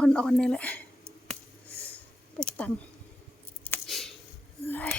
อ่อนๆนี่แหละ ไปตำเอ้ย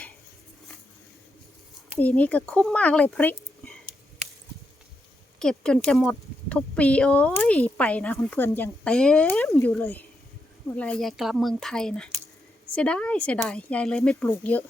ปีนี้ก็คุ้มมากเลยพริก เก็บจนจะหมดทุกปีเอ้ย ไปนะเพื่อนๆยังเต็มอยู่เลย เวลายายกลับเมืองไทยนะ เสียดายเสียดายยายเลยไม่ปลูกเยอะ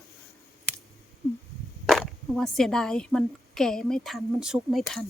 เพราะว่าเสียดายมันแก่ไม่ทันมันสุกไม่ทัน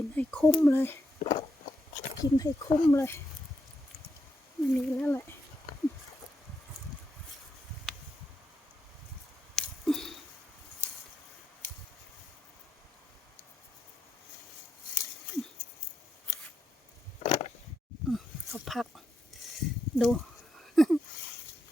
กินให้คุ้มเลย กินให้คุ้มเลยไม่มีแล้วแหละเขาพัก ดู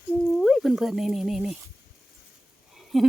อุ้ยเพื่อนๆนี่นี่นี่นี่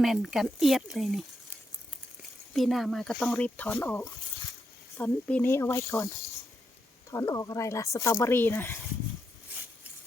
แน่นกันเอียดเลยนี่ ปีหน้ามาก็ต้องรีบถอนออก ตอนปีนี้เอาไว้ก่อน ถอนออกอะไรล่ะ สตรอเบอรี่นะ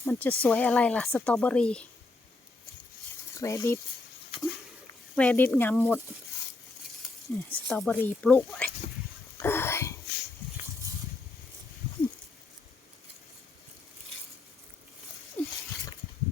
มันจะสวยอะไรล่ะ สตรอเบอรี่เรดิตเรดิตงามหมด สตรอเบอรี่ปลูกไว้เอ้ย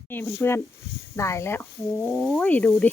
นี่เพื่อนๆ ได้แล้ว โอ้ย ดูดิ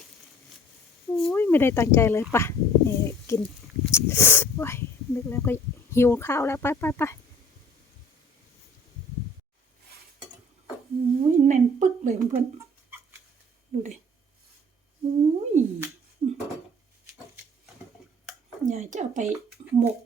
โอ้ย ไม่ได้ตั้งใจเลยปะนี่กิน โอ้ย นึกแล้วก็หิวข้าวแล้วไปไปไปโอ้ยแน่นปึ๊กเลยเพื่อนดูดิโอ้ยยายจะเอาไปหมก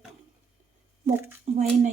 หมกไว้ใน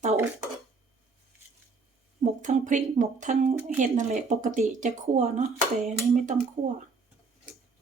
เตาอบหมกทั้งพริกหมกทั้งเห็ดนั่นแหละปกติจะคั่วเนาะแต่อันนี้ไม่ต้องคั่ว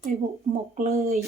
ไปหมกเลย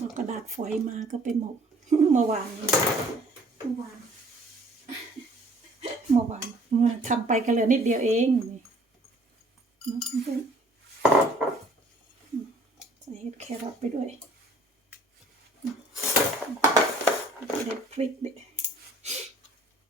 เอากระดาษฝอยมาก็ไปหมกเมื่อวานนี้เมื่อวานเมื่อวานทำไปกันเหลือนิดเดียวเองนี่นะเพื่อนอืมใส่เห็ดแครอทไปด้วยอืมเด็ดพริกเด็ด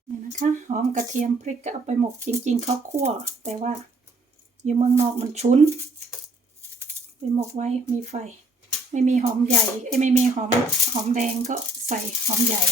นี่นะคะ หอมกระเทียมพริกก็เอาไปหมกจริง ๆเขาคั่ว แต่ว่าอยู่เมืองนอกมันชุน ไปหมกไว้มีไฟ ไม่มีหอมใหญ่ไอ้ไม่มีหอมหอมแดงก็ใส่หอมใหญ่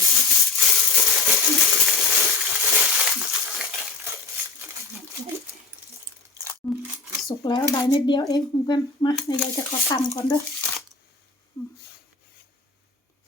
สุกแล้วใบนิดเดียวเองเพื่อนมาในยายจะขอตำก่อนเด้อ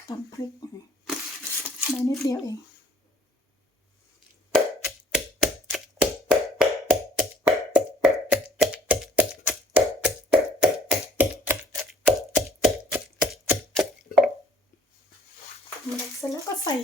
ตำพริกใบนิดเดียวเอง ใส่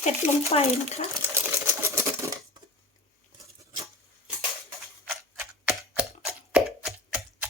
เห็ดลงไปนะคะ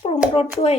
ปรุงรสด้วย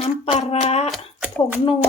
น้ำปลาร้าผงนัว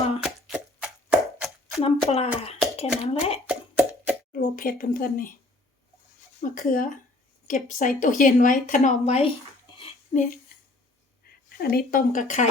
น้ำปลา แค่นั้นแหละรวเผ็ดเพื่อนๆนี่มะเขือ เก็บใส่ตู้เย็นไว้ถนอมไว้เนี่ยอันนี้ต้มกับไข่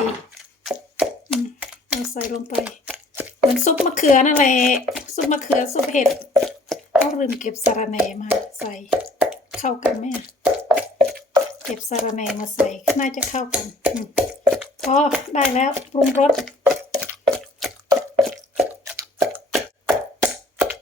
เอาใส่ลงไป เหมือนซุปมะเขือนั่นแหละซุปมะเขือซุปเห็ดก็ลืมเก็บสาระแหน่มาใส่เข้ากันไหมเก็บสาระแหน่มาใส่น่าจะเข้ากันอมพอได้แล้วปรุงรส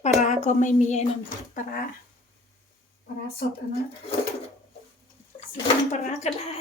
ปลาร้าก็ไม่มีไอ้นั่นปลาร้าปลาร้าสดนะใส่น้ำปลาร้าก็ได้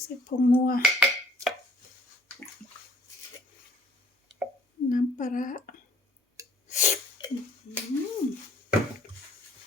ใส่ผงนัว น้ำปลา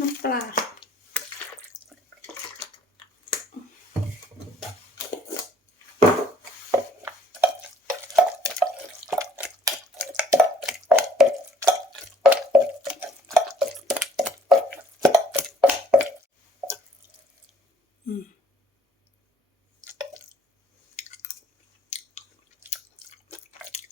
น้ำปลา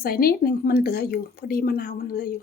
ใส่นิดหนึ่งมันเหลืออยู่ พอดีมะนาวมันเหลืออยู่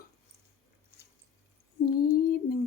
นิดหนึ่ง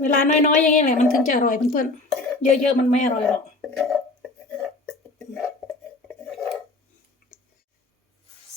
เวลาน้อยๆ อย่างนี้แหละมันถึงจะอร่อยเพื่อนๆ เยอะๆ มันไม่อร่อยหรอก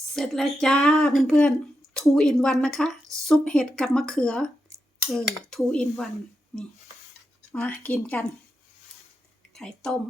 เสร็จแล้วจ้าเพื่อนๆ two in one นะคะ ซุปเห็ดกับมะเขือ เออ two in one นี่ มากินกัน ไข่ต้ม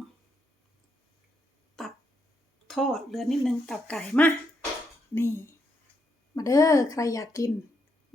ตับทอดเหลือนิดนึง ตับไก่มา นี่ มาเด้อใครอยากกิน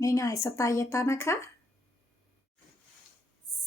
ง่ายๆ สไตล์เยตานะคะ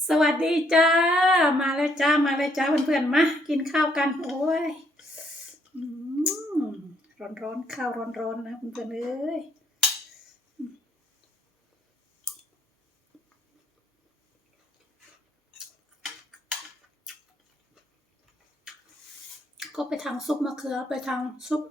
สวัสดีจ้า มาแล้วจ้า มาแล้วจ้าเพื่อนๆ มา กินข้าวกัน โอ้ยร้อนๆ ข้าวร้อนๆนะเพื่อนๆเอ้ย ก็ไปทางซุปมะเขือไปทางซุป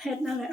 เห็ดนั่นแหละ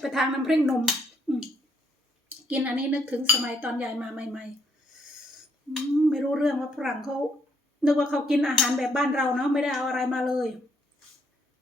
ไปทางน้ำพริกนมกินอันนี้นึกถึงสมัยตอนยายมาใหม่ๆไม่รู้เรื่องว่าฝรั่งเขานึกว่าเขากินอาหารแบบบ้านเราเนาะไม่ได้เอาอะไรมาเลย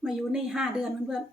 มาอยู่นี่ห้าเดือนเพื่อน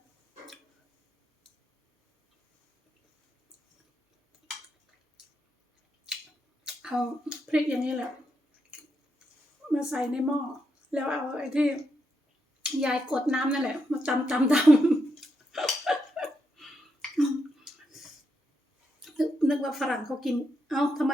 เอาพริกอย่างนี้แหละ มาใส่ในหม้อ แล้วเอาไอ้ที่ยายกดน้ำนั่นแหละ มาตำตำตำนึกนึกว่าฝรั่งเขากิน เอ้าทำไม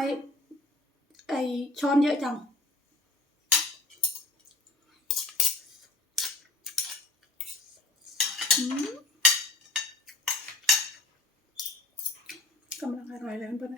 ไอช้อนเยอะจัง กำลังอร่อยเลยเพื่อน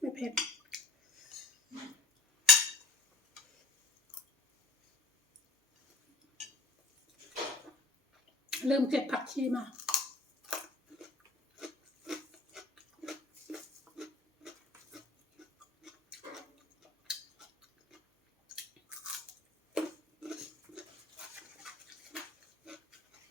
ไม่เผ็ด ลืมเก็บผักชีมา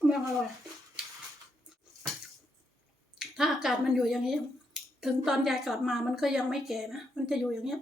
มันอร่อยถ้าอากาศมันอยู่อย่างนี้ ถึงตอนยายกลับมามันก็ยังไม่แก่นะ มันจะอยู่อย่างเนี้ย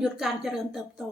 หยุดการเจริญเติบโต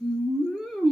อืม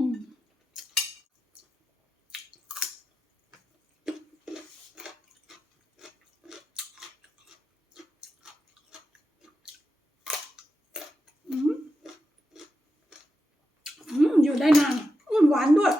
อืม อยู่ได้นานอืมหวานด้วย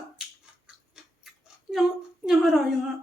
ยังยังอร่อยอยู่ฮะ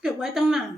เก็บไว้ตั้งนาน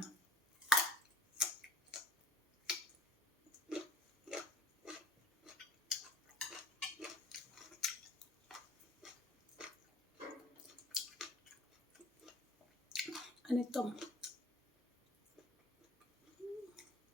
อันนี้ต้ม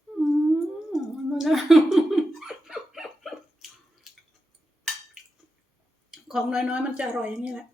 อืมมันนะ ของน้อยๆ มันจะอร่อยอย่างนี้แหละ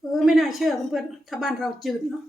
เออไม่น่าเชื่อเพื่อนๆถ้าบ้านเราจืดเนาะ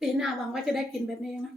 ปีหน้าหวังว่าจะได้กินแบบนี้นะ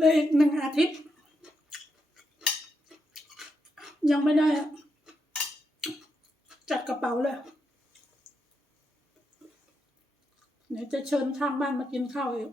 เลยอีกหนึ่งอาทิตย์ ยังไม่ได้อะจัดกระเป๋าเลยเดี๋ยวจะเชิญข้างบ้านมากินข้าวอีก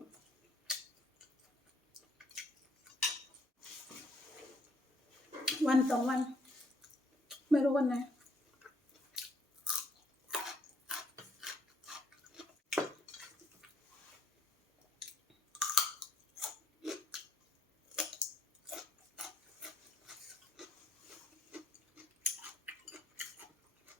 วันสองวัน ไม่รู้วันไหน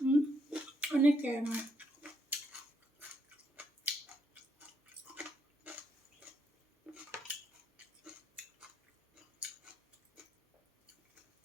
อืม ได้แกงไง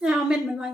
เอาเม็ดมันไว้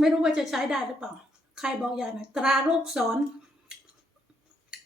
ไม่รู้ว่าจะใช้ได้หรือเปล่า ใครบอกยายหน่อยตราลูกศร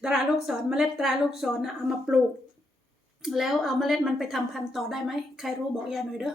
ตราลูกศรเมล็ดตราลูกศรนะเอามาปลูก แล้วเอาเมล็ดมันไปทำพันธุ์ต่อได้ไหมใครรู้บอกยายหน่อยเด้อ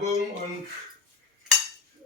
Werbung und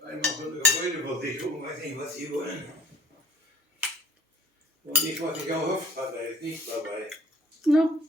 einmal von der Gebäudeversicherung, weiß nicht, was sie wollen. Und nicht, was ich erhofft hatte, ist nicht dabei. no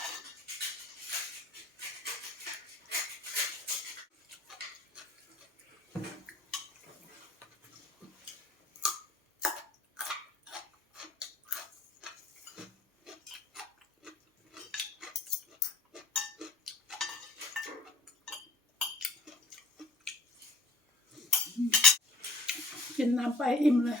กินน้ำไปอิ่มเลย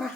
มา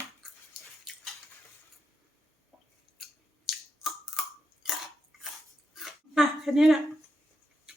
อะแค่นี้แหละ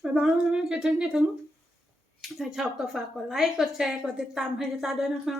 บ๊ายบายคิดถึงคิดถึงถ้าชอบก็ฝากกดไลค์ กดแชร์ กดติดตามให้ตาด้วยนะคะ